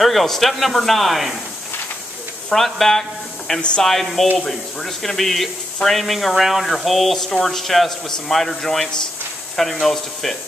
Here we go. Step number nine. Front, back, and side moldings. We're just going to be framing around your whole storage chest with some miter joints, cutting those to fit.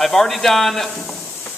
I've already done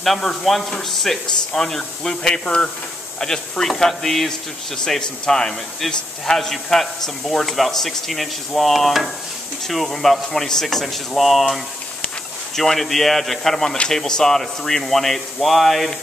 numbers one through six on your blue paper. I just pre-cut these to, to, save some time. It just has you cut some boards about 16 inches long, two of them about 26 inches long, jointed the edge. I cut them on the table saw to 3 and one eighth wide.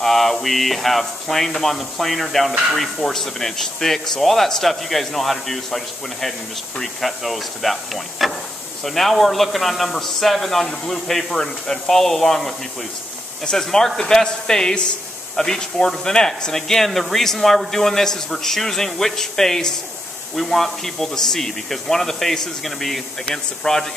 Uh, we have planed them on the planer down to 3 fourths of an inch thick. So all that stuff you guys know how to do, so I just went ahead and just pre-cut those to that point. So now we're looking on number 7 on your blue paper, and, and follow along with me please. It says mark the best face of each board with an X. And again, the reason why we're doing this is we're choosing which face we want people to see because one of the faces is going to be against the project,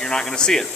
you're not going to see it.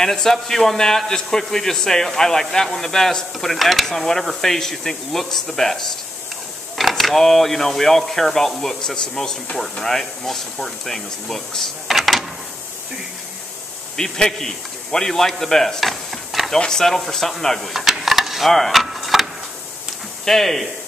And it's up to you on that. Just quickly just say, I like that one the best. Put an X on whatever face you think looks the best. It's all, you know, we all care about looks. That's the most important, right? The most important thing is looks. Be picky. What do you like the best? Don't settle for something ugly. All right. Okay.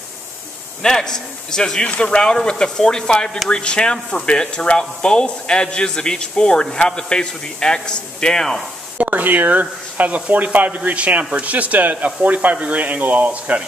Next, it says use the router with the 45 degree chamfer bit to route both edges of each board and have the face with the X down here has a 45 degree chamfer. It's just a, a 45 degree angle all it's cutting.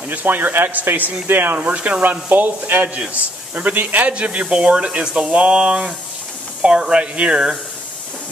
And just want your X facing down. We're just going to run both edges. Remember the edge of your board is the long part right here,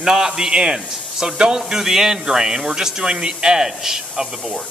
not the end. So don't do the end grain. We're just doing the edge of the board.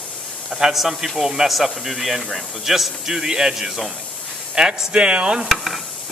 I've had some people mess up and do the end grain. So just do the edges only. X down.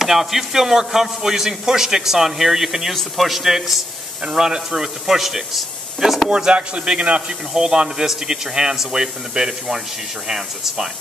Now if you feel more comfortable using push sticks on here, you can use the push sticks and run it through with the push sticks. This board's actually big enough you can hold on to this to get your hands away from the bit if you wanted to use your hands, that's fine.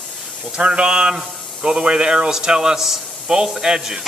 We'll turn it on, go the way the arrows tell us, both edges.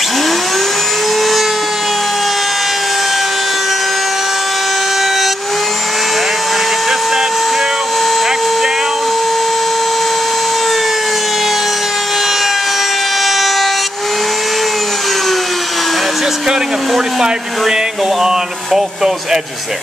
And it's just cutting a 45 degree angle on both those edges there.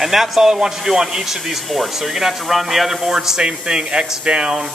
And that's all I want you to do on each of these boards. So you're going to have to run the other board, same thing, X down,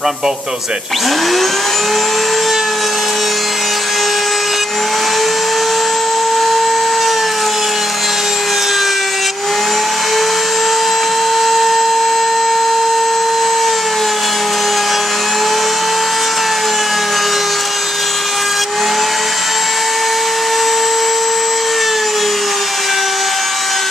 run both those edges.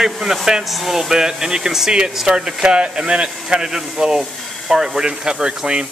away from the fence a little bit, and you can see it started to cut, and then it kind of did a little part where it didn't cut very clean.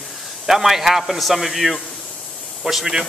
That might happen to some of you. What should we do?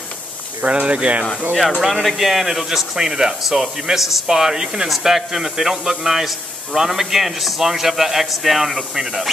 Run it again. Yeah, run it again. It'll just clean it up. So if you miss a spot, or you can inspect them. If they don't look nice, run them again. Just as long as you have that X down, it'll clean it up.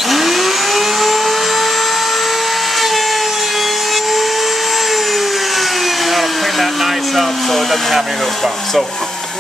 That'll clean that nice up so it doesn't have any of those bumps. So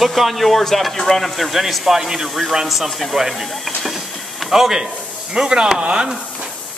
Look on yours after you run. If there's any spot you need to rerun something, go ahead and do that. Okay, moving on.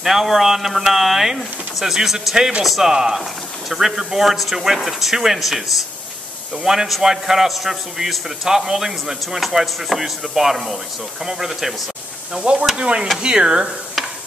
Now we're on number nine. It says use a table saw to rip your boards to a width of two inches. The one inch wide cutoff strips will be used for the top moldings and the two inch wide strips will be used for the bottom moldings. So come over to the table saw. Now what we're doing here,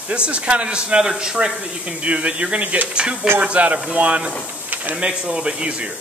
this is kind of just another trick that you can do that you're going to get two boards out of one and it makes it a little bit easier.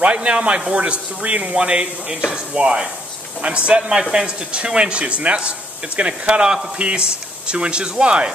Right now my board is 3 and one eighth inches wide. I'm setting my fence to 2 inches and that's it's going to cut off a piece 2 inches wide.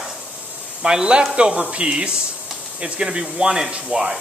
My leftover piece, it's going to be 1 inch wide.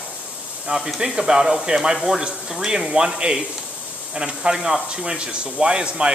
Now if you think about it, okay, my board is 3 and one eighth and I'm cutting off 2 inches. So why is my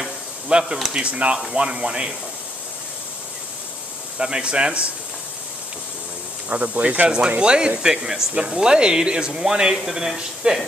leftover piece not 1 and one eighth? That makes sense? Are the blades because the blade thick? thickness. Yeah. The blade is one eighth of an inch thick.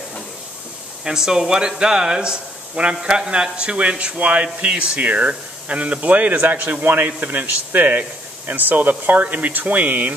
And so what it does, when I'm cutting that two inch wide piece here, and then the blade is actually one eighth of an inch thick, and so the part in between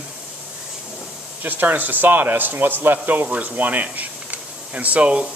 just turns to sawdust, and what's left over is one inch. And so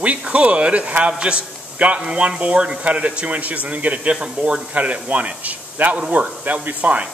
we could have just gotten one board and cut it at two inches and then get a different board and cut it at one inch. That would work. That would be fine.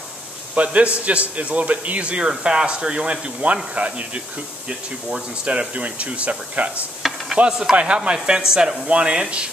But this just is a little bit easier and faster. You only have to do one cut and you get two boards instead of doing two separate cuts. Plus, if I have my fence set at one inch,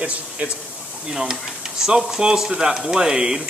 it's, it's you know, so close to that blade,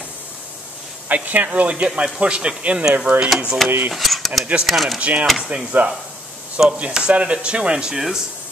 I can't really get my push stick in there very easily and it just kind of jams things up. So if you set it at two inches,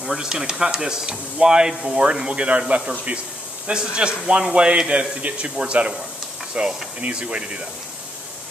and we're just going to cut this wide board and we'll get our leftover piece. This is just one way to, to get two boards out of one. So an easy way to do that.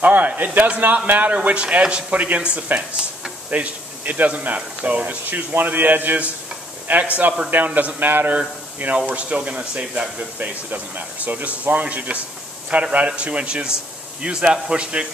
All right, it does not matter which edge you put against the fence. They, it doesn't matter. So just choose one of the edges. X up or down doesn't matter. You know, we're still going to save that good face. It doesn't matter. So just as long as you just cut it right at two inches, use that push stick,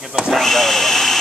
get those rounds out of the way.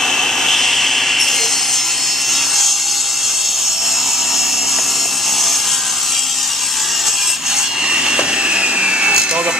So the,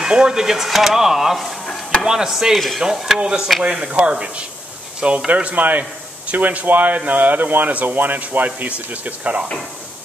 the board that gets cut off, you want to save it. Don't throw this away in the garbage. So there's my two inch wide, and the other one is a one inch wide piece that just gets cut off.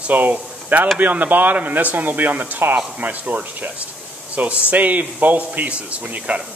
So that'll be on the bottom, and this one will be on the top of my storage chest. So save both pieces when you cut them.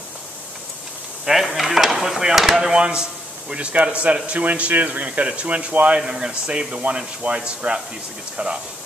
Okay, we're going to do that quickly on the other ones. We just got it set at two inches. We're going to cut it two inch wide, and then we're going to save the one inch wide scrap piece that gets cut off.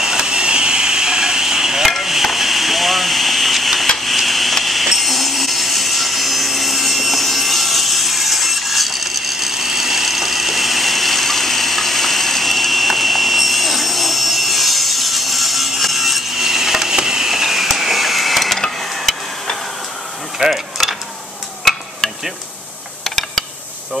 So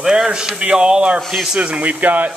all our pieces, and we've got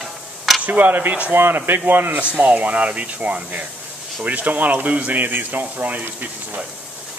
two out of each one, a big one and a small one out of each one here. So we just don't want to lose any of these. Don't throw any of these pieces away.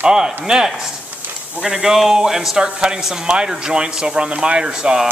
All right, next, we're going to go and start cutting some miter joints over on the miter saw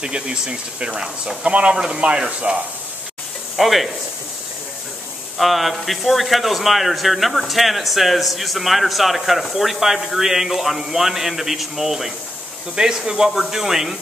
to get these things to fit around. So come on over to the miter saw. Okay, uh, before we cut those miters here, number 10 it says use the miter saw to cut a 45 degree angle on one end of each molding. So basically what we're doing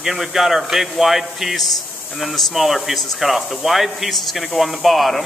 Again, we've got our big wide piece and then the smaller piece is cut off. The wide piece is going to go on the bottom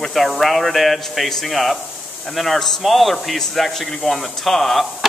with our routed edge facing up. And then our smaller piece is actually going to go on the top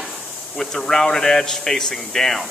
with the routed edge facing down.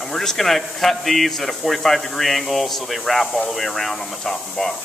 And we're just going to cut these at a 45 degree angle so they wrap all the way around on the top and bottom.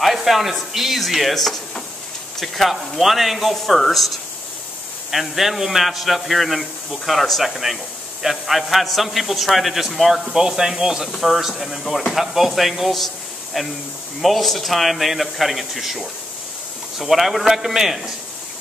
I found it's easiest to cut one angle first and then we'll match it up here and then we'll cut our second angle. I've had some people try to just mark both angles at first and then go to cut both angles, and most of the time they end up cutting it too short. So what I would recommend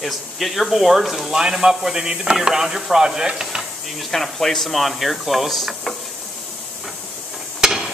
is get your boards and line them up where they need to be around your project. You can just kind of place them on here close.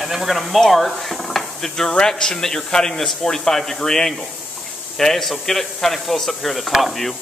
And then we're going to mark the direction that you're cutting this 45 degree angle. Okay, so get it kind of close up here, the top view.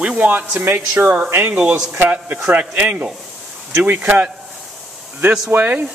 We want to make sure our angle is cut the correct angle do we cut this way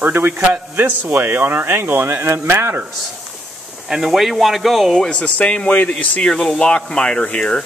or do we cut this way on our angle? And it, and it matters. And the way you want to go is the same way that you see your little lock miter here.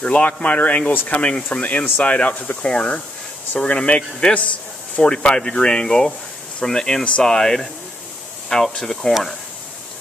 Your lock miter angle is coming from the inside out to the corner. So we're going to make this 45 degree angle from the inside out to the corner.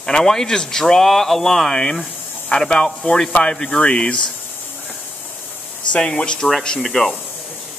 And I want you to just draw a line at about 45 degrees saying which direction to go.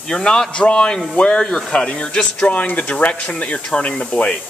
You're not drawing where you're cutting, you're just drawing the direction that you're turning the blade.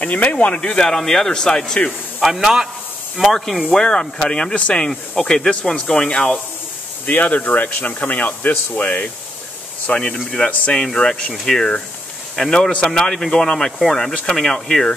And you may want to do that on the other side too. I'm not marking where I'm cutting, I'm just saying, okay, this one's going out the other direction. I'm coming out this way. So I need to do that same direction here. And notice I'm not even going on my corner. I'm just coming out here.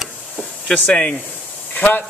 Just saying, cut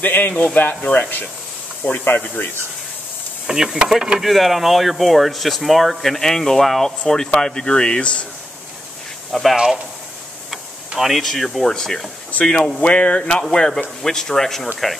the angle that direction, 45 degrees. And you can quickly do that on all your boards. Just mark an angle out 45 degrees about on each of your boards here. So you know where, not where, but which direction we're cutting.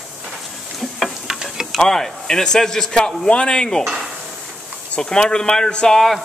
All right, and it says just cut one angle. So come over to the miter saw.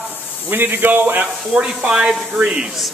We need to go at 45 degrees.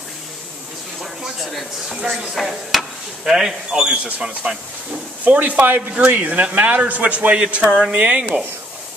Okay, I'll use this one, it's fine. 45 degrees, and it matters which way you turn the angle.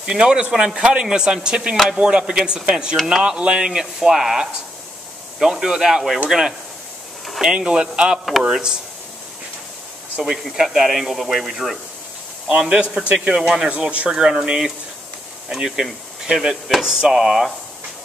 If you notice when I'm cutting this, I'm tipping my board up against the fence. You're not laying it flat. Don't do it that way. We're going to angle it upwards so we can cut that angle the way we drew. On this particular one, there's a little trigger underneath, and you can pivot this saw.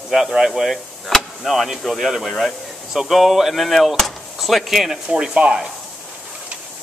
Is that the right way? No. No, I need to go the other way, right? So go, and then they'll click in at 45.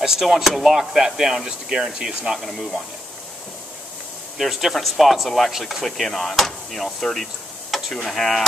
I still want you to lock that down just to guarantee it's not going to move on you. There's different spots that'll actually click in on, you know, 32 and a half,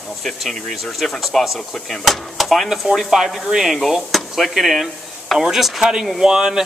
you know, 15 degrees. There's different spots that'll click in, but find the 45 degree angle, click it in, and we're just cutting one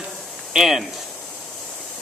end.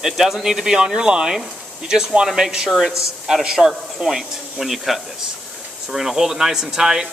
It doesn't need to be on your line. You just want to make sure it's at a sharp point when you cut this. So we're going to hold it nice and tight.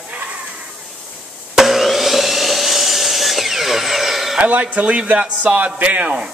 I like to leave that saw down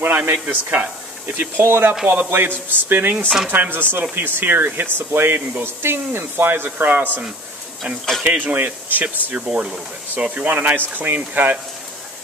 when I make this cut. If you pull it up while the blade's spinning, sometimes this little piece here hits the blade and goes ding and flies across and, and occasionally it chips your board a little bit. So if you want a nice clean cut,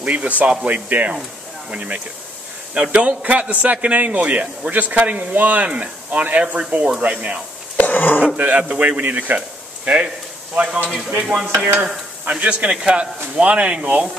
leave the saw blade down when you make it. Now don't cut the second angle yet. We're just cutting one on every board right now at the, at the way we need to cut it. Okay? So like on these big ones here, I'm just going to cut one angle.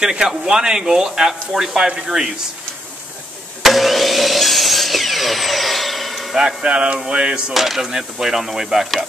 Going to cut one angle at 45 degrees. Back that out of the way so that doesn't hit the blade on the way back up.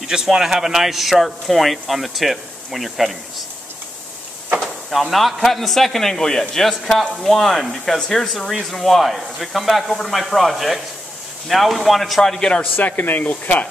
You just want to have a nice sharp point on the tip when you're cutting these. Now I'm not cutting the second angle yet, just cut one because here's the reason why. As we come back over to my project, now we want to try to get our second angle cut.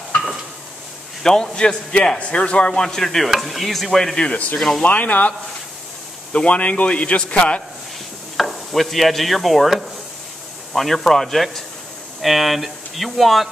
Don't just guess. Here's what I want you to do. It's an easy way to do this. You're going to line up the one angle that you just cut with the edge of your board on your project and you want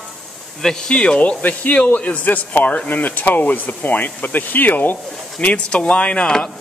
the heel, the heel is this part and then the toe is the point, but the heel needs to line up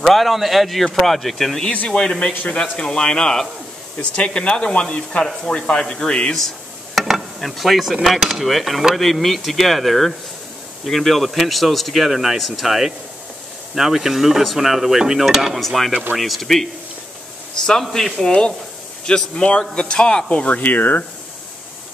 right on the edge of your project. And an easy way to make sure that's going to line up is take another one that you've cut at 45 degrees and place it next to it and where they meet together you're going to be able to pinch those together nice and tight. Now we can move this one out of the way. We know that one's lined up where it needs to be. Some people just mark the top over here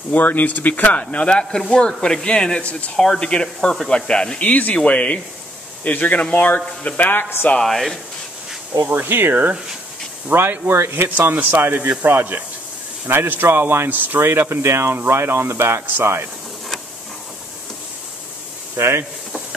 where it needs to be cut. Now that could work, but again, it's, it's hard to get it perfect like that. An easy way is you're going to mark the back side over here right where it hits on the side of your project. And I just draw a line straight up and down right on the back side. Okay?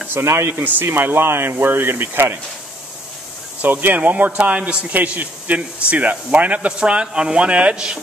So now you can see my line where you're going to be cutting. So again, one more time, just in case you didn't see that. Line up the front on one edge,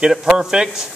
get it perfect,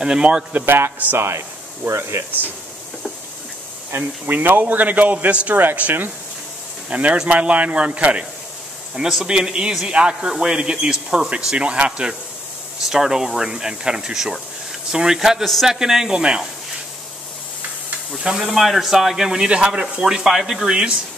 and then mark the back side where it hits. And we know we're going to go this direction, and there's my line where I'm cutting. And this will be an easy, accurate way to get these perfect so you don't have to start over and, and cut them too short. So when we cut the second angle now, we're coming to the miter saw again. We need to have it at 45 degrees.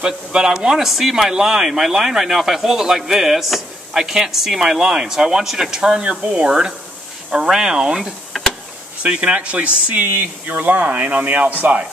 But, but I want to see my line. My line right now, if I hold it like this, I can't see my line. So I want you to turn your board around so you can actually see your line on the outside.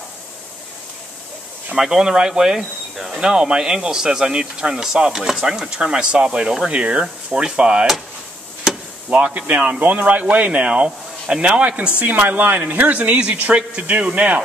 Am I going the right way? No. No, my angle says I need to turn the saw blade. So I'm going to turn my saw blade over here, 45, lock it down. I'm going the right way now, and now I can see my line. And here's an easy trick to do now.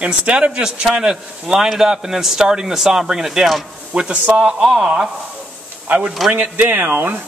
Instead of just trying to line it up and then starting the saw and bringing it down, with the saw off, I would bring it down,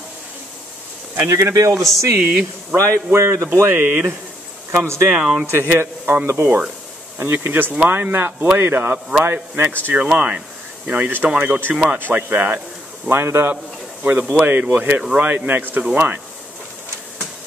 and you're going to be able to see right where the blade comes down to hit on the board. And you can just line that blade up right next to your line. You know, you just don't want to go too much like that. Line it up where the blade will hit right next to the line.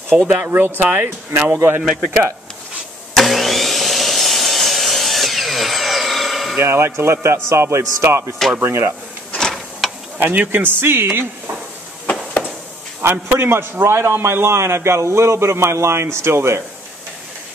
Hold that real tight. Now we'll go ahead and make the cut. Again, I like to let that saw blade stop before I bring it up. And you can see I'm pretty much right on my line. I've got a little bit of my line still there.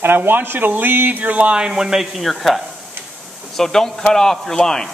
And I want you to leave your line when making your cut. So don't cut off your line.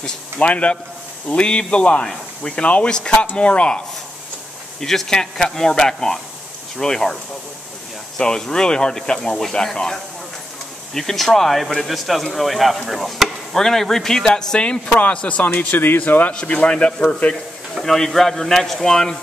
Just line it up, leave the line. We can always cut more off. You just can't cut more back on. It's really hard. So it's really hard to cut more wood back on. You can try, but it just doesn't really happen very well. We're going to repeat that same process on each of these. Now that should be lined up perfect. You know, you grab your next one,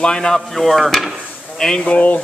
line up your angle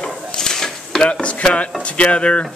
that's cut together.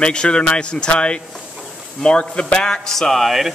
Make sure they're nice and tight. Mark the back side,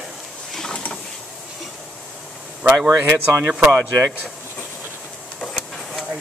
right where it hits on your project.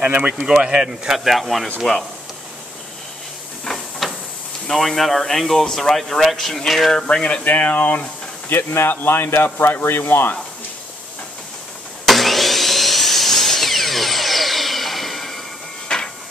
And then we can go ahead and cut that one as well. Knowing that our angle is the right direction here, bringing it down, getting that lined up right where you want.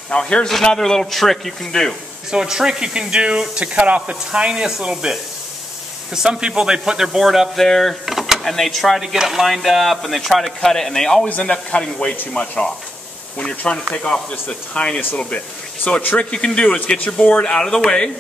Now here's another little trick you can do. So a trick you can do to cut off the tiniest little bit. Because some people, they put their board up there and they try to get it lined up and they try to cut it and they always end up cutting way too much off when you're trying to take off just the tiniest little bit. So a trick you can do is get your board out of the way,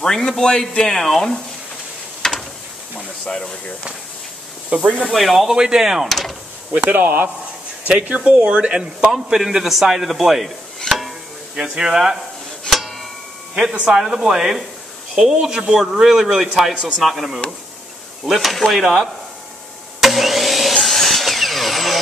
bring the blade down, I'm on this side over here. So bring the blade all the way down with it off, take your board and bump it into the side of the blade. You guys hear that? Hit the side of the blade, hold your board really, really tight so it's not going to move, lift the blade up,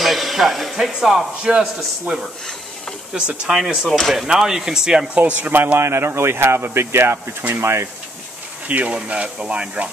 make a cut. It takes off just a sliver, just the tiniest little bit. Now you can see I'm closer to my line. I don't really have a big gap between my heel and the, the line drum.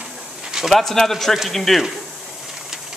So that's another trick you can do.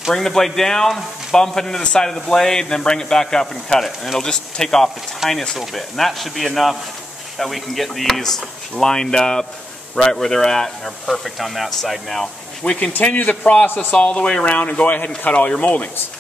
Bring the blade down, bump it into the side of the blade, and then bring it back up and cut it. And it'll just take off the tiniest little bit. And that should be enough that we can get these lined up right where they're at, and they're perfect on that side now. We continue the process all the way around and go ahead and cut all your moldings.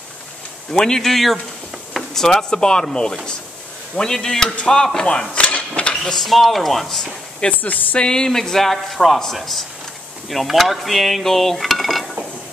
When you do your, so that's the bottom moldings. When you do your top ones, the smaller ones, it's the same exact process. You know, mark the angle,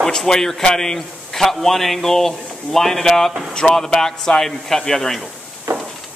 which way you're cutting, cut one angle, line it up, draw the back side, and cut the other angle.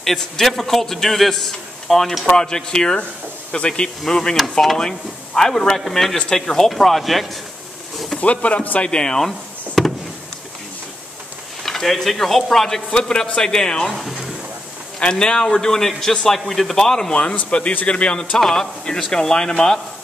It's difficult to do this on your project here because they keep moving and falling. I would recommend just take your whole project, flip it upside down, Okay, take your whole project, flip it upside down, and now we're doing it just like we did the bottom ones, but these are going to be on the top. You're just going to line them up.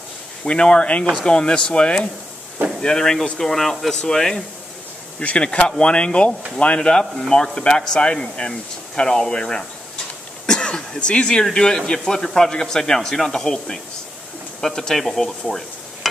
We know our angle's going this way. The other angle's going out this way. You're just going to cut one angle, line it up, and mark the back side and, and cut it all the way around. it's easier to do it if you flip your project upside down, so you don't have to hold things. Let the table hold it for you.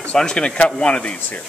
So I'm just going to cut one of these here.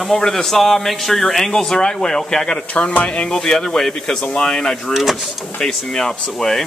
Come over to the saw, make sure your angle's the right way. Okay, I got to turn my angle the other way because the line I drew is facing the opposite way.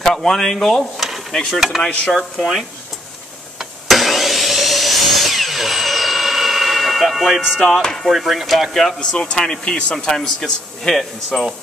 Cut one angle, make sure it's a nice sharp point. Let that blade stop before you bring it back up. This little tiny piece sometimes gets hit, and so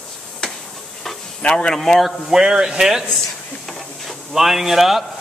now we're to mark where it hits, lining it up,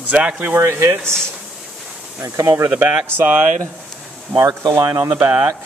exactly where it hits. And come over to the back side, mark the line on the back.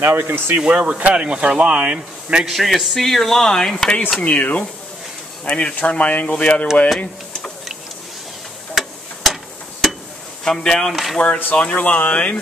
Now we can see where we're cutting with our line. Make sure you see your line facing you. I need to turn my angle the other way. Come down to where it's on your line.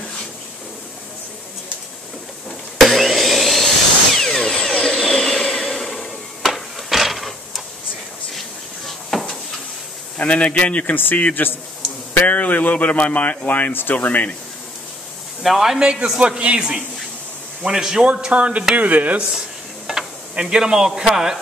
And then again, you can see just barely a little bit of my line still remaining. Now I make this look easy. When it's your turn to do this and get them all cut,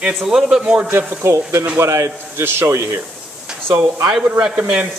it's a little bit more difficult than what I just show you here. So I would recommend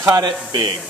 cut it big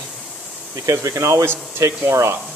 because we can always take more off.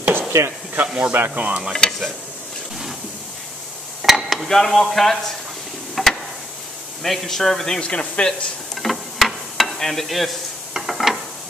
You just can't cut more back on, like I said. We got them all cut making sure everything's going to fit. And if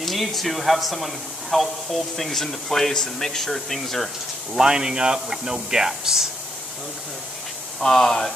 you need to, have someone help hold things into place and make sure things are lining up with no gaps. Okay. Uh,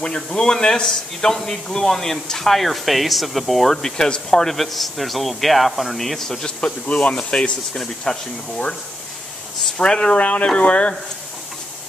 when you're gluing this, you don't need glue on the entire face of the board because part of it's, there's a little gap underneath, so just put the glue on the face that's going to be touching the board. Spread it around everywhere,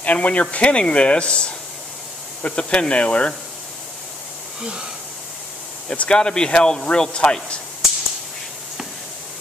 and when you're pinning this with the pin nailer, it's got to be held real tight.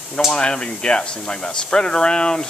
You don't want to have any gaps, things like that. Spread it around.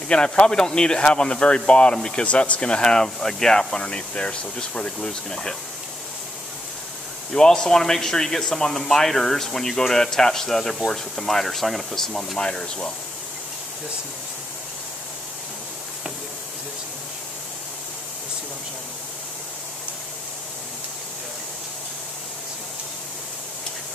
Again, I probably don't need it have on the very bottom because that's going to have a gap underneath there, so just where the glue is going to hit. You also want to make sure you get some on the miters when you go to attach the other boards with the miter. So I'm going to put some on the miter as well.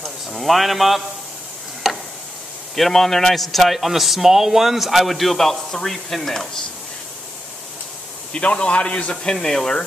And line them up. Get them on there nice and tight. On the small ones, I would do about three pin nails. If you don't know how to use a pin nailer,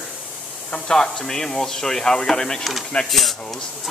come talk to me and we'll show you how. We got to make sure we connect the air hose.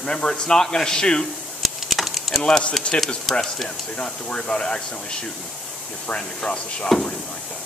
Remember, it's not going to shoot unless the tip is pressed in. So you don't have to worry about it accidentally shooting your friend across the shop or anything like that.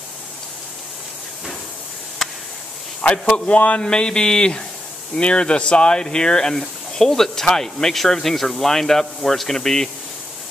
I'd put one maybe near the side here and hold it tight. Make sure everything's are lined up where it's going to be.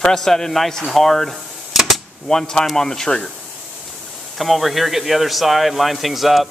Press that in nice and hard one time on the trigger. Come over here, get the other side, line things up.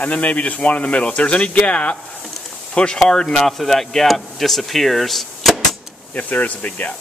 And then maybe just one in the middle. If there's any gap, push hard enough that that gap disappears if there is a big gap.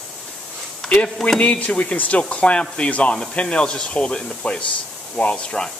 If we need to, we can still clamp these on. The pin nails just hold it into place while it's drying.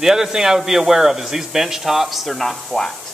The other thing I would be aware of is these bench tops, they're not flat.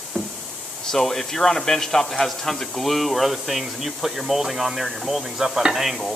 So if you're on a bench top that has tons of glue or other things and you put your molding on there and your molding's up at an angle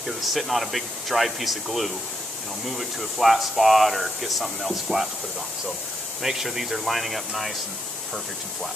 because it's sitting on a big dried piece of glue, you know, move it to a flat spot or get something else flat to put it on. So make sure these are lining up nice and perfect and flat.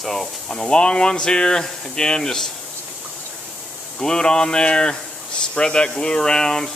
So on the long ones here, again, just glue it on there, spread that glue around.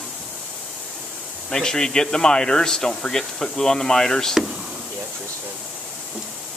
Make sure you get the miters. Don't forget to put glue on the miters.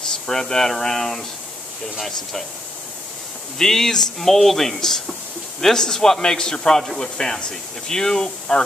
Spread that around, get it nice and tight. These moldings, this is what makes your project look fancy. If you are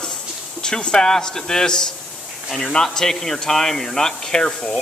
too fast at this and you're not taking your time and you're not careful,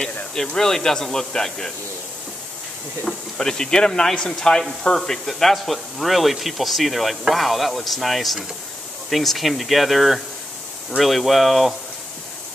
it, it, really doesn't look that good. but if you get them nice and tight and perfect, that, that's what really people see. They're like, wow, that looks nice and things came together really well.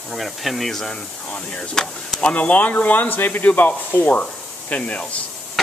We're going to pin these in on here as well. On the longer ones, maybe do about four pin nails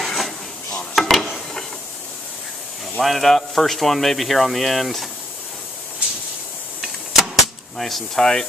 on it. Line it up. First one maybe here on the end. Nice and tight.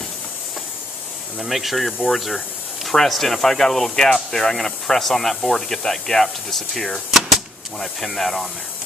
And then make sure your boards are pressed in. If I've got a little gap there, I'm going to press on that board to get that gap to disappear when I pin that on there.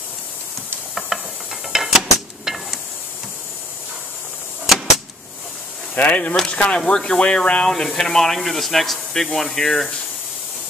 Okay, then we're just kind of work your way around and pin them on. I can do this next big one here,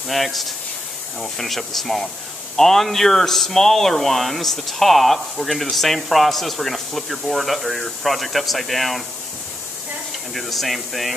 next, and we'll finish up the small one. On your smaller ones, the top, we're going to do the same process. We're going to flip your board or your project upside down and do the same thing.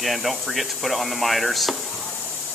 Again, don't forget to put it on the miters.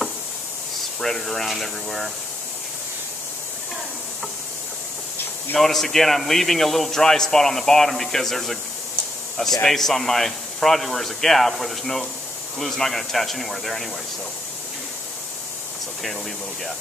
Spread it around everywhere. Notice again, I'm leaving a little dry spot on the bottom because there's a a gap. space on my project where there's a gap where there's no glue's not going to attach anywhere there anyway, so it's okay to leave a little gap.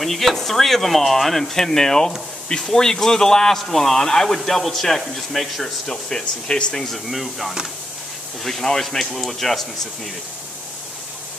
When you get three of them on and pin nailed, before you glue the last one on, I would double check and just make sure it still fits in case things have moved on you. Because we can always make little adjustments if needed.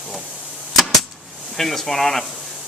We'll pin this one on.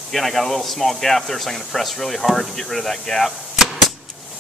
Again, I got a little small gap there, so I'm going to press really hard to get rid of that gap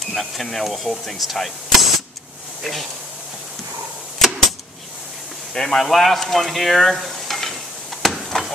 and that pin nail will hold things tight. Okay, my last one here,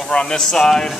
over on this side,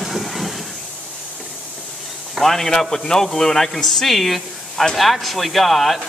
lining it up with no glue, and I can see I've actually got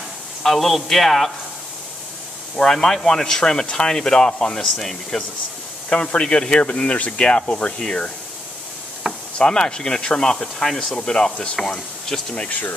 a little gap where I might want to trim a tiny bit off on this thing because it's coming pretty good here, but then there's a gap over here. So I'm actually going to trim off the tiniest little bit off this one just to make sure.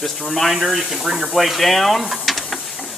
Just a reminder, you can bring your blade down,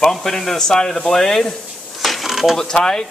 bump it into the side of the blade, hold it tight,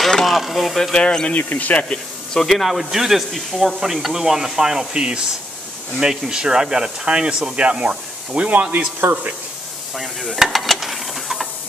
trim off a little bit there, and then you can check it. So again, I would do this before putting glue on the final piece and making sure I've got a tiniest little gap more. And we want these perfect. So I'm going to do this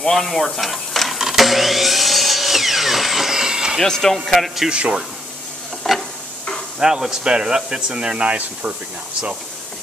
one more time. Just don't cut it too short. That looks better. That fits in there nice and perfect now. So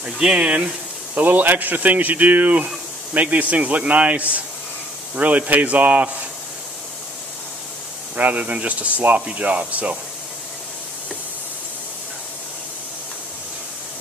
Again, the little extra things you do make these things look nice really pays off rather than just a sloppy job. So,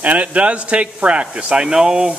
And it does take practice. I know,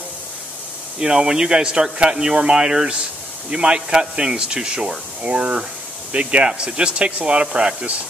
you know, when you guys start cutting your miters, you might cut things too short or big gaps. It just takes a lot of practice,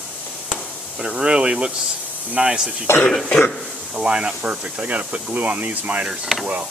but it really looks nice if you get it to line up perfect. I got to put glue on these miters as well.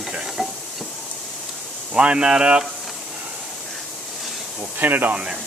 Okay. Line that up. We'll pin it on there.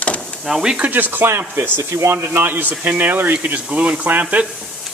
Now we could just clamp this. If you wanted to not use the pin nailer, you could just glue and clamp it.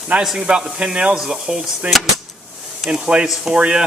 Nice thing about the pin nails is it holds things in place for you.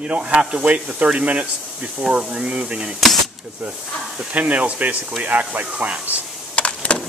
You don't have to wait the 30 minutes before removing anything because the, the pin nails basically act like clamps.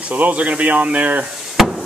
So those are going to be on there.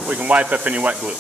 We can wipe up any wet glue.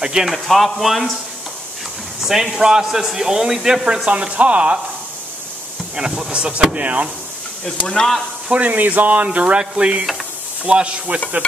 Again, the top ones, same process. The only difference on the top, I'm going to flip this upside down, is we're not putting these on directly flush with the,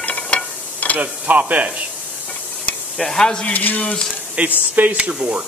the top edge. It has you use a spacer board.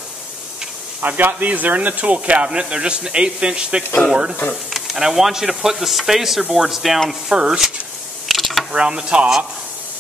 I've got these, they're in the tool cabinet, they're just an eighth inch thick board. And I want you to put the spacer boards down first, around the top.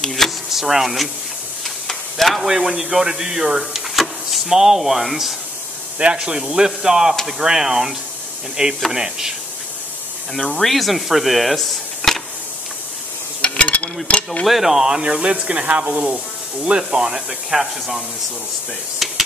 You just surround them. That way when you go to do your small ones, they actually lift off the ground an eighth of an inch. And the reason for this is when we put the lid on, your lid's going to have a little lip on it that catches on this little space.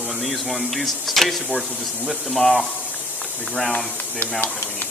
So when these one, these spacer boards will just lift them off the ground the amount that we need.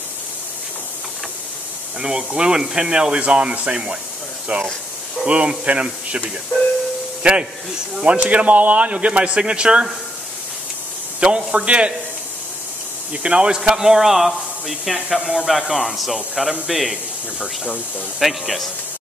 And then we'll glue and pin nail these on the same way. So glue them, pin them, should be good. Okay, once you get them all on, you'll get my signature. Don't forget, you can always cut more off, but you can't cut more back on. So cut them big your first time. Thank you guys.